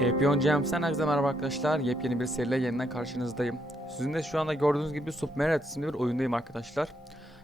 E, James'ten herkese merhaba arkadaşlar. Yepyeni bir seriyle yeniden karşınızdayım. Sizin de şu anda gördüğünüz gibi Submarine isimli bir oyundayım arkadaşlar.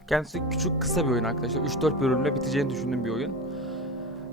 Kendisi küçük kısa bir oyun arkadaşlar. 3-4 bölümle biteceğini düşündüğüm bir oyun.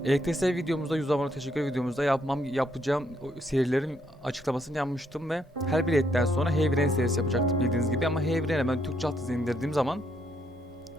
ELTS videomuzda 100 abone teşekkür videomuzda yapmam yapacağım serilerin açıklamasını yapmıştım ve her biletten sonra Heavy Rain serisi yapacaktık bildiğiniz gibi ama Heavy Rain'e ben Türkçe altyazı indirdiğim zaman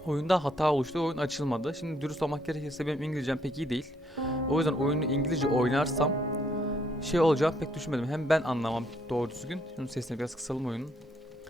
oyunda hata oluştu oyun açılmadı. Şimdi dürüst olmak gerekirse benim İngilizcem pek iyi değil. O yüzden oyunu İngilizce oynarsam şey olacağını pek düşünmedim. Hem ben anlamam doğru düzgün. Şunun sesini biraz kısalım oyunun.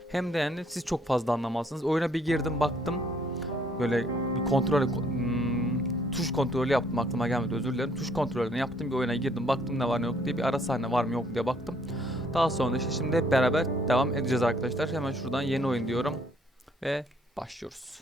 Hem de yani siz çok fazla anlamazsınız. Oyuna bir girdim baktım. Böyle bir kontrol hmm, tuş kontrolü yaptım aklıma gelmedi özür dilerim. Tuş kontrolünü yaptım bir oyuna girdim baktım ne var ne yok diye bir ara sahne var mı yok diye baktım. Daha sonra işte şimdi hep beraber devam edeceğiz arkadaşlar. Hemen şuradan yeni oyun diyorum ve başlıyoruz.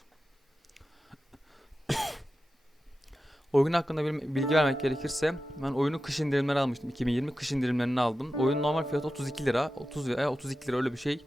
Oyun hakkında bir bilgi vermek gerekirse ben oyunu kış indirimleri almıştım. 2020 kış indirimlerini aldım. Oyun normal fiyatı 32 lira. 30 lira, 32 lira öyle bir şey.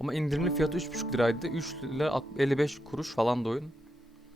Ama indirimli fiyatı 3,5 liraydı. 3 lira 55 kuruş falan da oyun.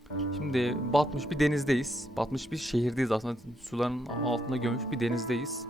Şimdi batmış bir denizdeyiz. Batmış bir şehirdeyiz aslında. Suların altında gömüş bir denizdeyiz.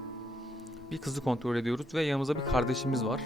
Bir kızı kontrol ediyoruz ve yanımızda bir kardeşimiz var.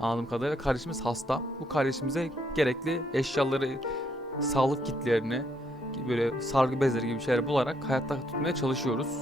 Anladığım kadarıyla kardeşimiz hasta. Bu kardeşimize gerekli eşyaları, sağlık kitlerini, böyle sargı bezleri gibi şeyler bularak hayatta tutmaya çalışıyoruz.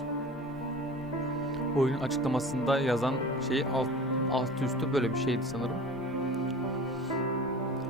Oyunun açıklamasında yazan şey alt, alt üstü böyle bir şeydi sanırım.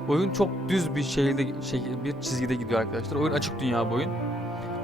Oyun çok düz bir şehirde şey, bir çizgide gidiyor arkadaşlar. Oyun açık dünya bu oyun.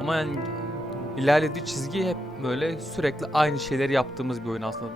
Ama yani ilerlediği çizgi hep böyle sürekli aynı şeyleri yaptığımız bir oyun aslında.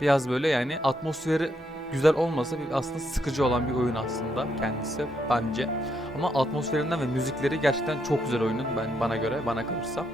Biraz böyle yani atmosferi güzel olmasa bir aslında sıkıcı olan bir oyun aslında kendisi bence. Ama atmosferinden ve müzikleri gerçekten çok güzel oyunun ben bana göre bana kalırsa.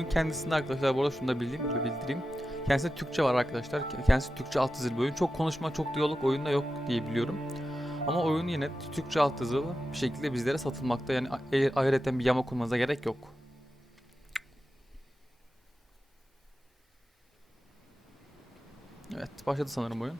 Oyun kendisinde arkadaşlar bu arada şunu da bileyim, bildireyim. Kendisinde Türkçe var arkadaşlar. Kendisi Türkçe alt yazılı bir oyun. Çok konuşma, çok diyalog oyunda yok diye biliyorum. Ama oyun yine Türkçe alt yazılı bir şekilde bizlere satılmakta. Yani ayrıca bir yama kurmanıza gerek yok. Evet, başladı sanırım oyun.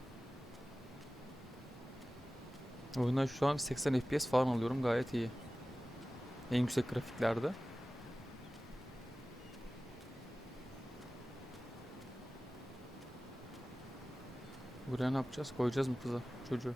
Oyundan şu an 80 FPS falan alıyorum. Gayet iyi. En yüksek grafiklerde. Buraya ne yapacağız? Koyacağız mı kıza çocuğu?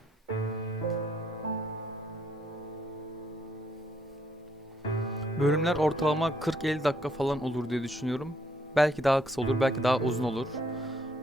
Bölümler ortalama 40-50 dakika falan olur diye düşünüyorum. Belki daha kısa olur, belki daha uzun olur.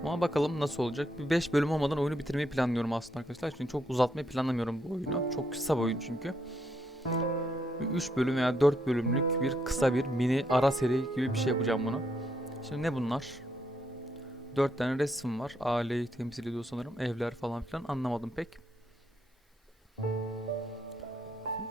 Ama bakalım nasıl olacak. Bir 5 bölüm olmadan oyunu bitirmeyi planlıyorum aslında arkadaşlar. Çünkü çok uzatmayı planlamıyorum bu oyunu. Çok kısa bir oyun çünkü. 3 bölüm veya 4 bölümlük bir kısa bir mini ara seri gibi bir şey yapacağım bunu. Şimdi ne bunlar? Dört tane resim var. Aileyi temsil ediyor sanırım. Evler falan filan. Anlamadım pek.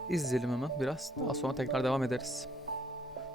İzleyelim hemen biraz. Daha sonra tekrar devam ederiz.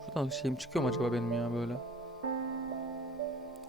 Şuradan şeyim çıkıyor mu acaba benim ya böyle?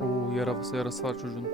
Oo yarası yarası var çocuğun.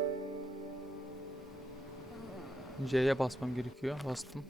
C'ye basmam gerekiyor. Bastım.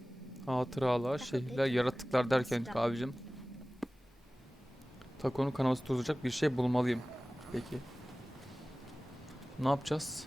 Hatıralar, şehirler, yaratıklar derken abicim. Takonun kanaması tutacak bir şey bulmalıyım. Peki. Ne yapacağız?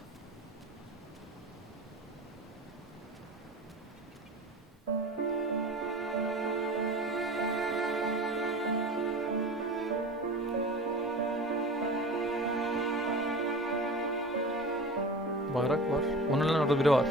Bayrak var. Onun lan orada biri var.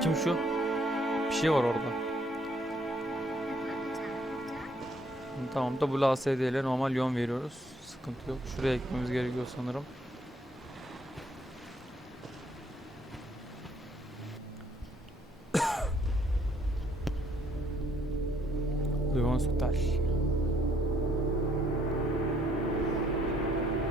Kim şu? Bir şey var orada. Tamam WASD ile normal yön veriyoruz. Sıkıntı yok. Şuraya ekmemiz gerekiyor sanırım.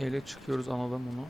Eyle çıkıyoruz anladım bunu.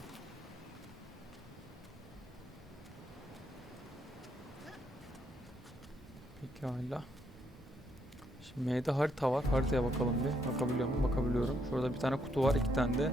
Pekala. Şimdi M'de harita var. Haritaya bakalım bir. Bakabiliyor muyum? Bakabiliyorum. Şurada bir tane kutu var. iki tane de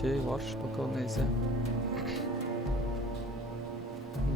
şey var. Bakalım neyse.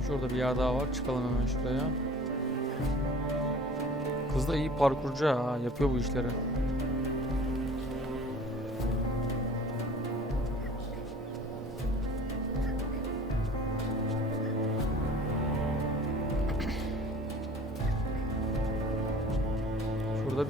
Şurada bir yer daha var. Çıkalım hemen şuraya. Kız da iyi parkurcu ha. Yapıyor bu işleri.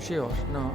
Şey var. Ne o?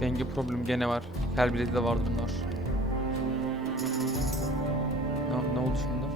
Denge problemi gene var. Her bileti de vardı bunlar. Ne, ne oldu şimdi?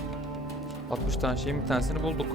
60 tane şeyin bir tanesini bulduk.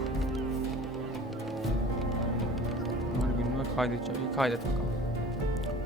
Bunları günüme kaydedeceğim. İyi kaydet bakalım.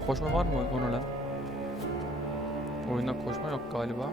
Koşma var mı onu lan? Oyunda koşma yok galiba.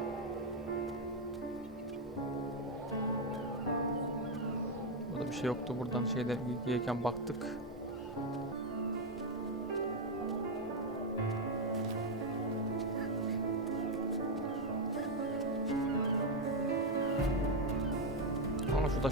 Burada bir şey yoktu. Buradan şeyde gelirken baktık.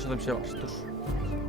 Aşağıda bir şey var. Dur.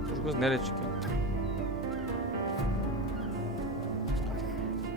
Dur kız nereye çıkıyor?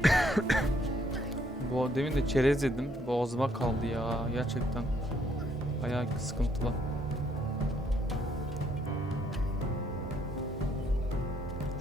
Bu demin de çerez yedim. Boğazıma kaldı ya. Gerçekten. Bayağı sıkıntılı.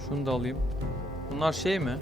Şunu da alayım. Bunlar şey mi?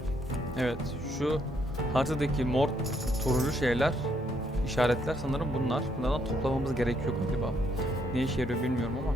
Evet. Şu haritadaki mor turuncu şeyler, işaretler sanırım bunlar. Bunlardan toplamamız gerekiyor galiba. Ne işe yarıyor bilmiyorum ama.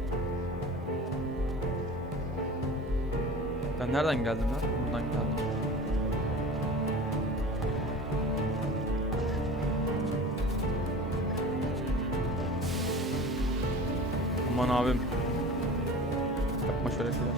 Ben nereden geldim lan? Buradan geldim. Aman abim. Yapma şöyle şeyler.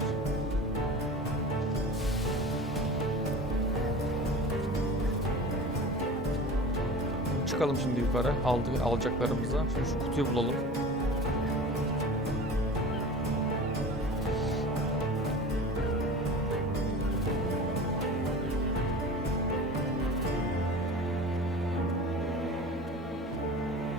Çıkalım şimdi yukarı. Aldık alacaklarımızı. Şimdi şu kutuyu bulalım.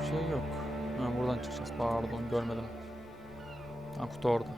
Bir şey yok. Ha, buradan çıkacağız. Pardon görmedim. Ha, kutu orada.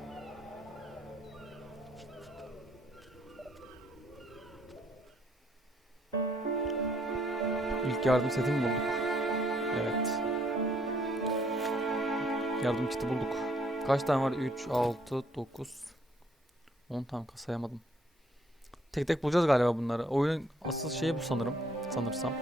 İlk yardım setini mi bulduk? Evet. Yardım kiti bulduk. Kaç tane var? 3, 6, 9, 10 tane sayamadım. Tek tek bulacağız galiba bunları. Oyunun asıl şeyi bu sanırım. Sanırsam.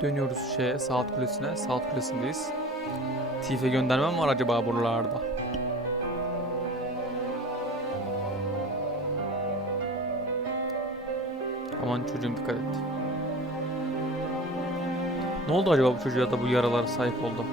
Dönüyoruz şeye, saat kulesine. Saat kulesindeyiz. Tife gönderme mi var acaba buralarda? Aman çocuğum dikkat et. Ne oldu acaba bu çocuğa da bu yaralara sahip oldu?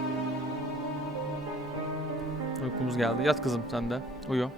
Uykumuz geldi. Yat kızım sen de. Uyu.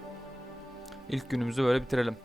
İlk günümüzü böyle bitirelim.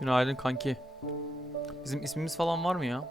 Günaydın kanki. Bizim ismimiz falan var mı ya?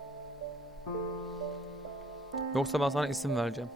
Yoksa ben sana isim vereceğim.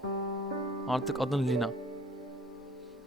Artık adın Lina.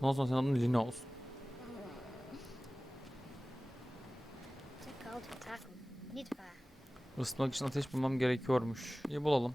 Bundan sonra senin adın Lina olsun. Isıtmak için ateş bulmam gerekiyormuş. İyi bulalım.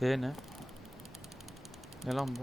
T ne? Ne lan bu?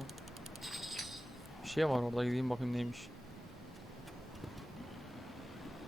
Bir şey var orada gideyim bakayım neymiş.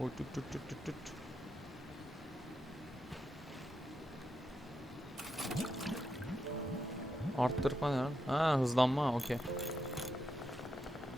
Oy tut tut tut tut tut. Arttırma ne lan? Ha hızlanma okey.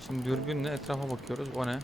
Şimdi dürbünle etrafa bakıyoruz. O ne?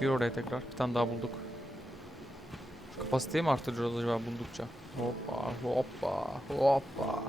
Bir oraya tekrar. Bir tane daha bulduk. Şu kapasiteyi mi arttıracağız acaba buldukça? Hoppa hoppa hoppa.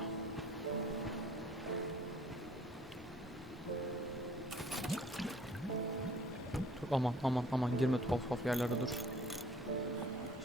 Aman aman aman girme tuhaf tuhaf yerlere dur.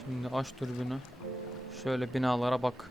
Şimdi aç dürbünü. Şöyle binalara bak.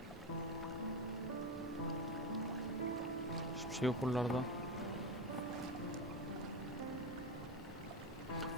Hiçbir şey yok buralarda.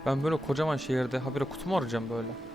Ben böyle kocaman şehirde habire kutu mu arayacağım böyle?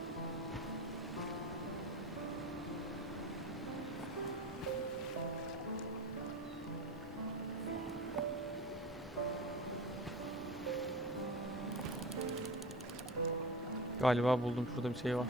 Galiba buldum şurada bir şey var.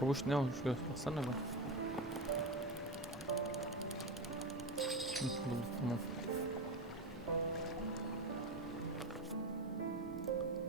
Babuş ne olmuş göz baksana be. Bulduk tamam.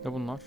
Ne bunlar?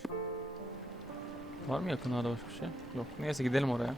Var mı yakınlarda başka bir şey? Yok. Neyse gidelim oraya.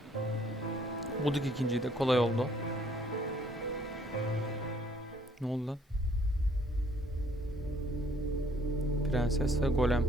Bulduk ikinciyi de kolay oldu. Ne oldu lan? Prenses ve golem.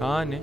Yani.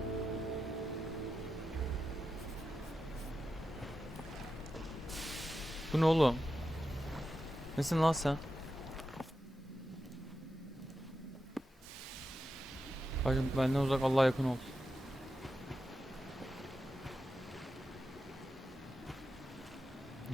Bu ne oğlum? Nesin lan sen? Bacım benden uzak Allah'a yakın ol.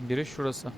Giriş şurası.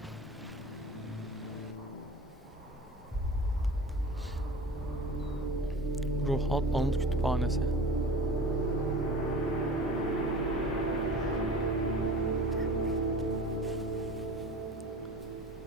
Ruhat Anıt Kütüphanesi.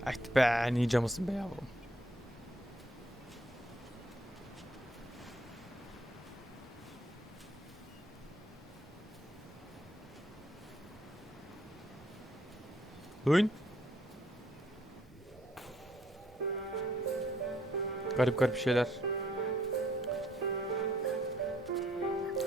Evet be ninja mısın be yavrum? Lan. Garip garip şeyler.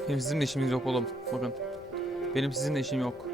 Benim sizinle işimiz yok oğlum. Bakın. Benim sizinle işim yok.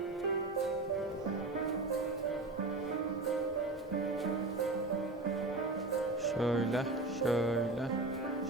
Şöyle, şöyle,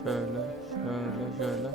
şöyle, şöyle, şöyle.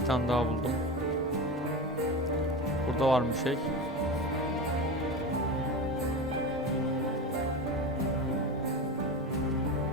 Bir tane daha buldum. Burada var mı şey?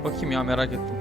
Bakayım ya merak ettim.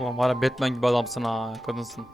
Ulan var ya Batman gibi adamsın ha kadınsın.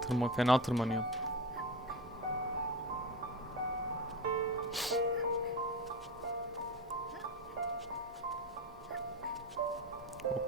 Tırma, fena tırmanıyor.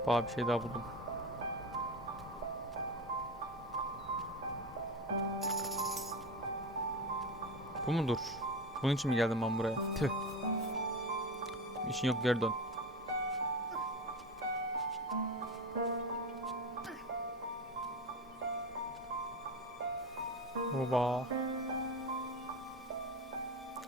Hoppa bir şey daha buldum. Bu mudur? Bunun için mi geldim ben buraya? Tüh. İşin yok geri dön. Oba.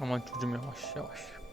Aman çocuğum yavaş yavaş.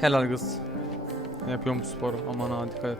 Helal kız. Yapıyorum bu sporu. Aman ha dikkat et.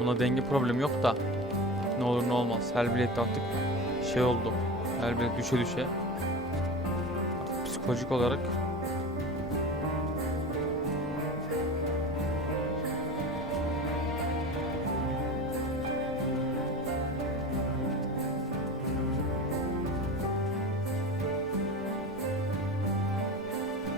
Buna denge problemi yok da. Ne olur ne olmaz. Her bilet artık şey oldu. Her bilet düşe düşe. Psikolojik olarak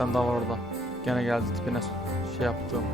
tane daha var orada. Gene geldi tipine şey yaptım.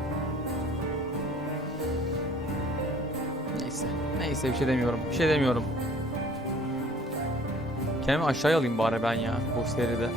Neyse. Neyse bir şey demiyorum. Bir şey demiyorum. Kendimi aşağıya alayım bari ben ya bu seride.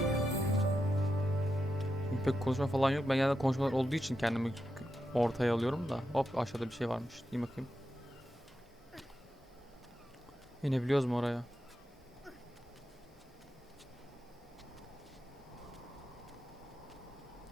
Çünkü pek konuşma falan yok. Ben genelde konuşmalar olduğu için kendimi ortaya alıyorum da. Hop aşağıda bir şey varmış. İyi bakayım. İnebiliyoruz mu oraya?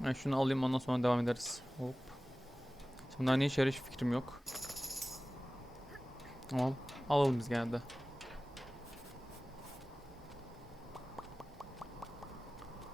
Ben şunu alayım ondan sonra devam ederiz. Hop. Şimdi daha ne işe hiç fikrim yok. Tamam. Alalım biz gene de.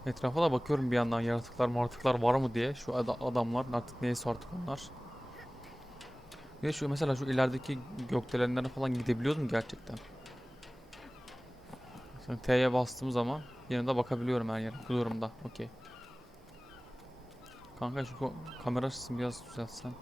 Etrafa da bakıyorum bir yandan yaratıklar martıklar var mı diye. Şu ada- adamlar artık neyse artık onlar. De şu mesela şu ilerideki gökdelenlere falan gidebiliyordum gerçekten. Mesela T'ye bastığım zaman yanında bakabiliyorum her yere. Bu durumda. Okey. Kanka şu kamera açısını biraz düzeltsen.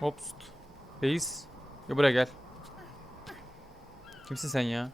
Hops. Reis. Ya buraya gel. Kimsin sen ya?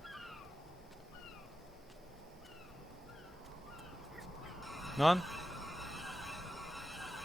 Lan.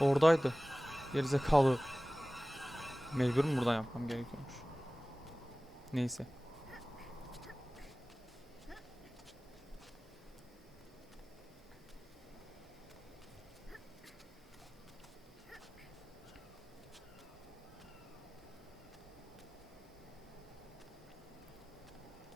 Oradaydı. Gerizekalı. Mecbur mu buradan yapmam gerekiyormuş. Neyse.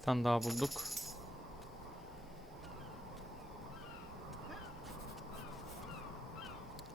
Tane daha bulduk.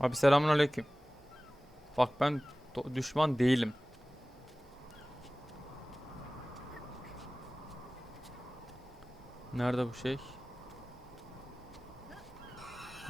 Abi selamünaleyküm. Bak ben düşman değilim. Nerede bu şey?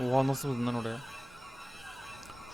Oha nasıl buldun lan oraya?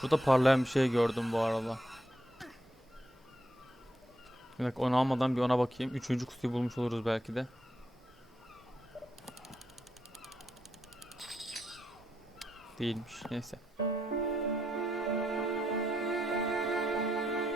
Şurada parlayan bir şey gördüm bu arada. Bir dakika onu almadan bir ona bakayım. Üçüncü kutuyu bulmuş oluruz belki de. Değilmiş. Neyse.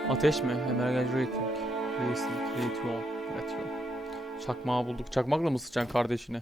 Ateş mi? Emergency rating. Racing. Ritual. Ritual. Çakmağı bulduk. Çakmakla mı sıçacaksın kardeşini?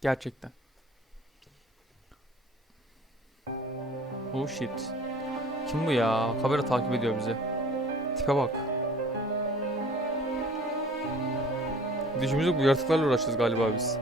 Gerçekten. Oh shit. Kim bu ya? Kamera takip ediyor bizi. Tipe bak. Dişimiz yok bu yaratıklarla uğraşacağız galiba biz.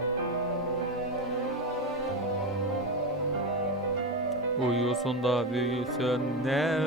Uyuyorsun da büyüsün ne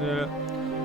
ne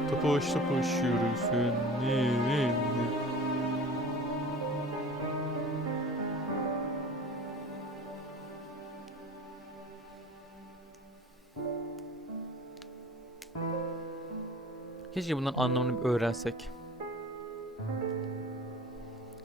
Tıpış tıpış yürüsün ni ni. Keşke bunların anlamını bir öğrensek.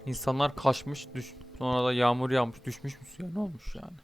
İnsanlar kaçmış, düş sonra da yağmur yağmış, düşmüş mü suya? Ne olmuş yani?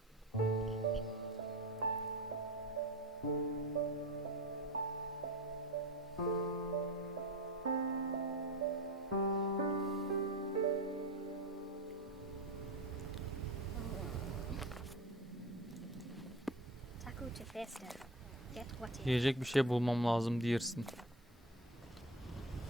Yiyecek bir şey bulmam lazım diyorsun.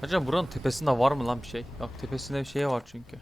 Acaba buranın tepesinde var mı lan bir şey? Bak tepesinde bir şey var çünkü.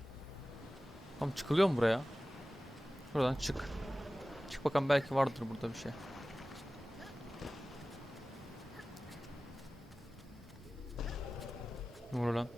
Tamam çıkılıyor mu buraya? Şuradan çık. Çık bakalım belki vardır burada bir şey. Ne lan?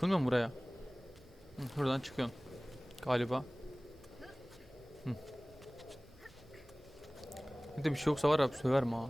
Çıkılmıyor mu buraya? Hı, buradan çıkıyorsun. Galiba. Hı. Bir şey yoksa var ya söverim ha.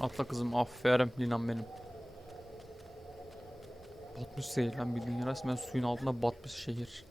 Atla kızım aferin Linam benim. Batmış şehir lan bildiğin resmen suyun altında batmış şehir.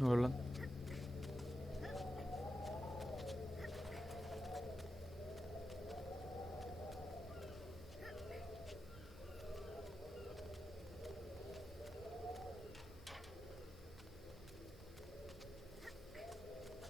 Ne oluyor lan?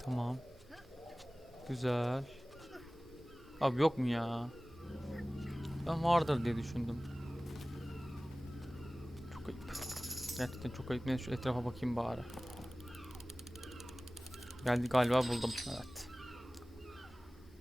Tamam. Güzel. Abi yok mu ya? Ben vardır diye düşündüm. Çok ayıp. Gerçekten çok ayıp. Neyse şu etrafa bakayım bari. Geldi galiba buldum. Evet.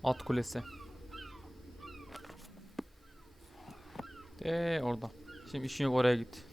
At kulesi. Eee orada. Şimdi işin yok oraya git.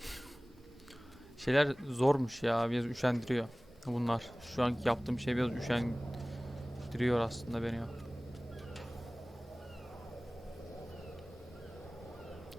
Şeyler zormuş ya. Biraz üşendiriyor. Bunlar. Şu anki yaptığım şey biraz üşendiriyor aslında beni ya.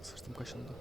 Sırtım kaşındı.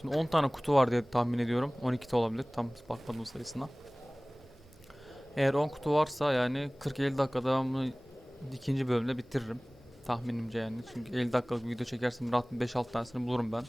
Şimdi 10 tane kutu var diye tahmin ediyorum. 12 de olabilir. Tam bakmadım sayısına. Eğer 10 kutu varsa yani 40-50 dakikada ikinci bölümde bitiririm. Tahminimce yani. Çünkü 50 dakikalık bir video çekersem rahat 5-6 tanesini bulurum ben.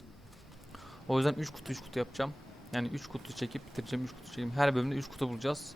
O yüzden 3 kutu 3 kutu yapacağım. Yani 3 kutu çekip bitireceğim 3 kutu çekeyim. Her bölümde 3 kutu bulacağız.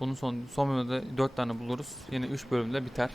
Bunun son son bölümde 4 tane buluruz. Yine 3 bölümde biter.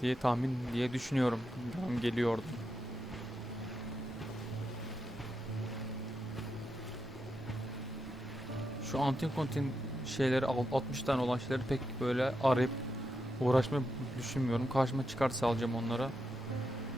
Diye tahmin diye düşünüyorum. Geliyordu. Şu antin kontin şeyleri al- 60 tane olan şeyleri pek böyle arayıp uğraşmayı düşünmüyorum. Karşıma çıkarsa alacağım onlara.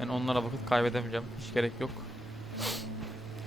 Yani onlara vakit kaybedemeyeceğim. Hiç gerek yok.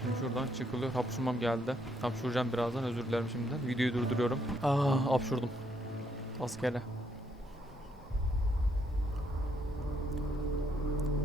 Şimdi şuradan çıkılıyor. Hapşurmam geldi. Hapşuracağım birazdan. Özür dilerim şimdiden. Videoyu durduruyorum. Ah hapşurdum. Askere.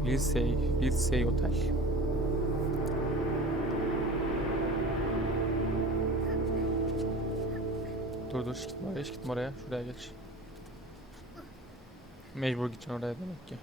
Wilsey, Wilsey Otel. Dur dur hiç gitme oraya, hiç gitme oraya. Şuraya geç. Mecbur gideceksin oraya demek ki.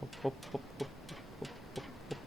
Hop hop hop hop hop hop hop.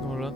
Ne oluyor lan?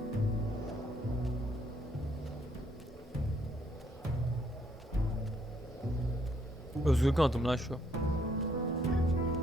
Özgürlük kanadı mı lan şu?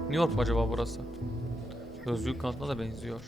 New York mu acaba burası? Özgürlük kanatına da benziyor.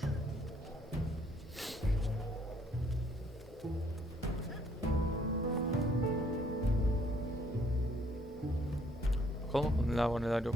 Bakalım neler var neler yok.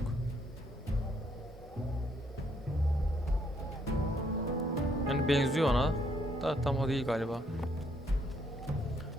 Yani benziyor ona. Da tam o değil galiba.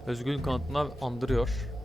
Özgürlük kanatına andırıyor.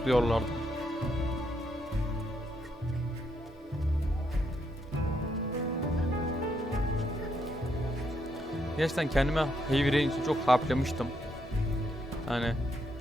Atlıyor zıplıyorlardı. Gerçekten kendime Heavy Rain için çok harplamıştım. Yani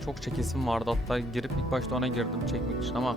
çok çekesim vardı hatta girip ilk başta ona girdim çekmek için ama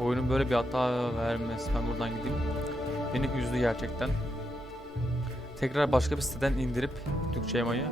oyunun böyle bir hata vermesi ben buradan gideyim. Beni üzdü gerçekten. Tekrar başka bir siteden indirip Türkçe yamayı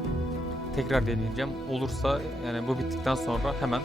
tekrar deneyeceğim. Olursa yani bu bittikten sonra hemen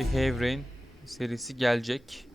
bir Heavy Rain serisi gelecek.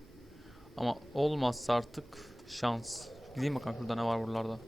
Ama olmazsa artık şans. Gideyim bakalım şurada ne var buralarda.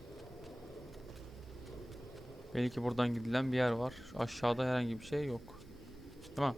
Belki buradan gidilen bir yer var. Şu aşağıda herhangi bir şey yok. Değil mi?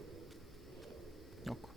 Yok.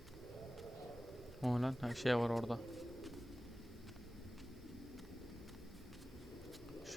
O lan her şey var orada.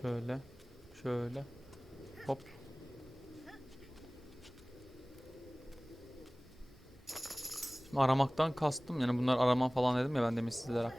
Şöyle. Şöyle. Hop. Şimdi aramaktan kastım yani bunlar arama falan dedim ya ben demin sizlere.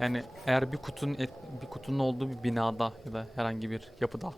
Yani eğer bir kutunun et, bir kutunun olduğu bir binada ya da herhangi bir yapıda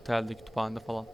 otelde, kütüphanede falan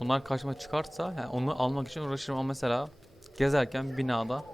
bunlar karşıma çıkarsa yani onu almak için uğraşırım ama mesela gezerken binada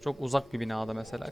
çok uzak bir binada mesela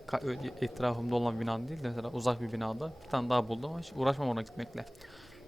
etrafımda olan bir binada değil de mesela uzak bir binada bir tane daha buldum ama hiç uğraşmam ona gitmekle.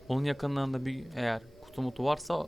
Onun yakınlarında bir eğer kutu mutu varsa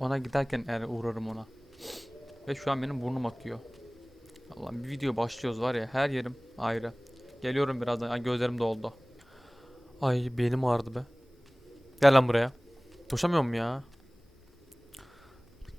ona giderken eğer uğrarım ona. Ve şu an benim burnum akıyor. Allah'ım bir video başlıyoruz var ya her yerim ayrı. Geliyorum birazdan. Ay gözlerim doldu. Ay benim ağrıdı be. Gel lan buraya. Koşamıyorum ya.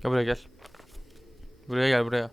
Gel buraya gel. Buraya gel buraya.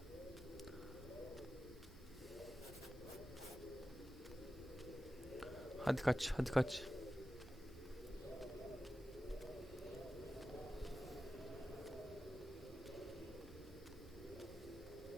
Hadi kaç, hadi kaç.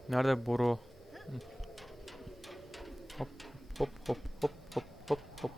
Nerede boru? Hop hop hop hop hop hop hop.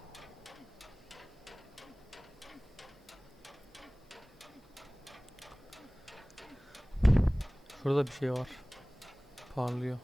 Şurada bir şey var. Parlıyor.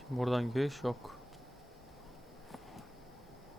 Şimdi buradan giriş yok.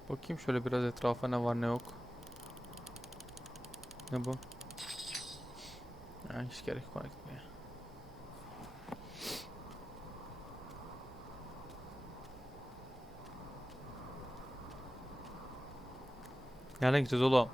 Bakayım şöyle biraz etrafa ne var ne yok. Ne bu? Yani hiç gerek ona gitmeye. Nereden gideceğiz oğlum?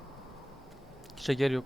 Yer yok.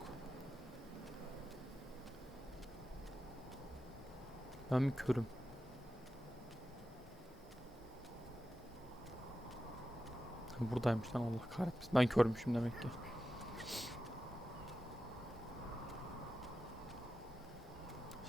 Ben mi körüm? Buradaymış lan Allah kahretmesin. Ben körmüşüm demek ki.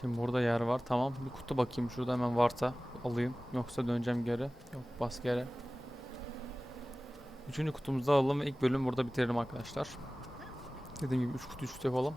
Şimdi burada yer var. Tamam. Bir kutu bakayım şurada hemen varsa alayım. Yoksa döneceğim geri. Yok bas geri. Üçüncü kutumuzu alalım ve ilk bölüm burada bitirelim arkadaşlar. Dediğim gibi 3 kutu üst üste yapalım.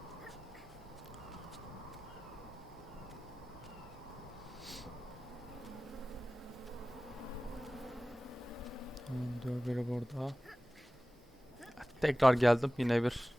Biri burada. Tekrar geldim yine bir.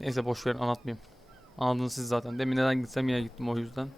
Neyse boş verin anlatmayayım. Anladınız siz zaten. Demin neden gitsem yine gittim o yüzden.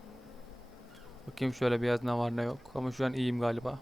Bakayım şöyle bir yer ne var ne yok. Ama şu an iyiyim galiba.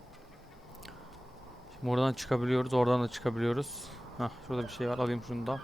Şimdi oradan çıkabiliyoruz. Oradan da çıkabiliyoruz. Hah şurada bir şey var. Alayım şunu da.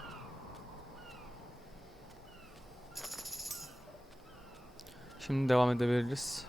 Şimdi devam edebiliriz.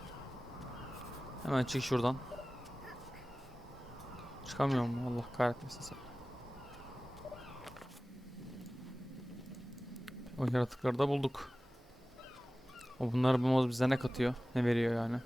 Hemen çık şuradan. Çıkamıyor mu? Allah kahretmesin sen. O yaratıkları da bulduk. O bunları bulmamız bize ne katıyor? Ne veriyor yani?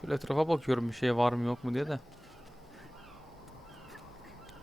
Şöyle etrafa bakıyorum bir şey var mı yok mu diye de.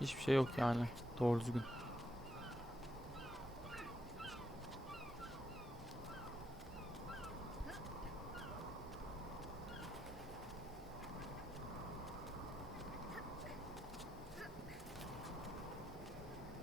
Hiçbir şey yok yani. Doğru düzgün.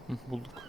Hı, bulduk.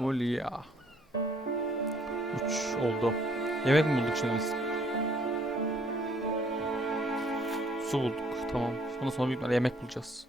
Oley ya. 3 oldu. Yemek mi bulduk şimdi biz? Su bulduk. Tamam. Sonra sonra büyük yemek bulacağız.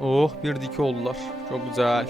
Oh bir diki oldular. Çok güzel.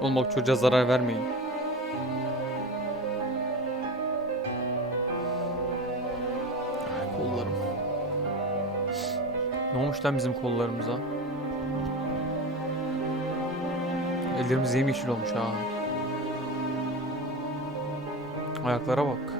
Oğlum bak çocuğa zarar vermeyin. Lan bizim kollarımıza? Ellerimiz yemyeşil olmuş ha. Ayaklara bak.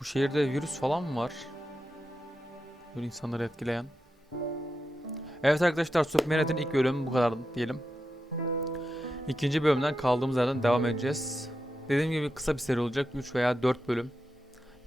Bu şehirde virüs falan mı var? Böyle insanları etkileyen. Evet arkadaşlar Submarinet'in ilk bölümü bu kadar diyelim. İkinci bölümden kaldığımız yerden devam edeceğiz. Dediğim gibi kısa bir seri olacak. 3 veya 4 bölüm.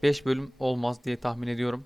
5 bölüm olmaz diye tahmin ediyorum.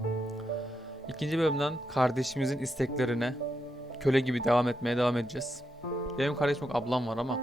İkinci bölümden kardeşimizin isteklerine köle gibi devam etmeye devam edeceğiz. Benim kardeşim yok ablam var ama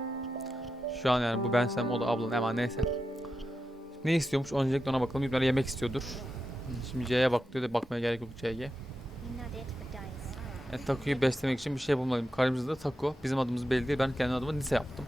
şu an yani bu bensem o da ablam ama neyse. Ne istiyormuş öncelikle ona bakalım. Bir yemek istiyordur. Şimdi C'ye bak diyor da bakmaya gerek yok C'ye. Yani Taku'yu beslemek için bir şey bulmalıyım. Karşımızda da Taku. Bizim adımız belli değil. Ben kendi adımı Nise yaptım.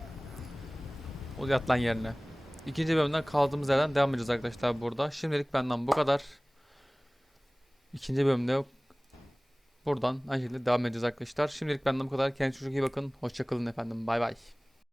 O yat lan yerine. İkinci bölümden kaldığımız yerden devam edeceğiz arkadaşlar burada. Şimdilik benden bu kadar. İkinci bölümde buradan aynı şekilde devam edeceğiz arkadaşlar. Şimdilik benden bu kadar. Kendinize çok iyi bakın. Hoşçakalın efendim. Bay bay.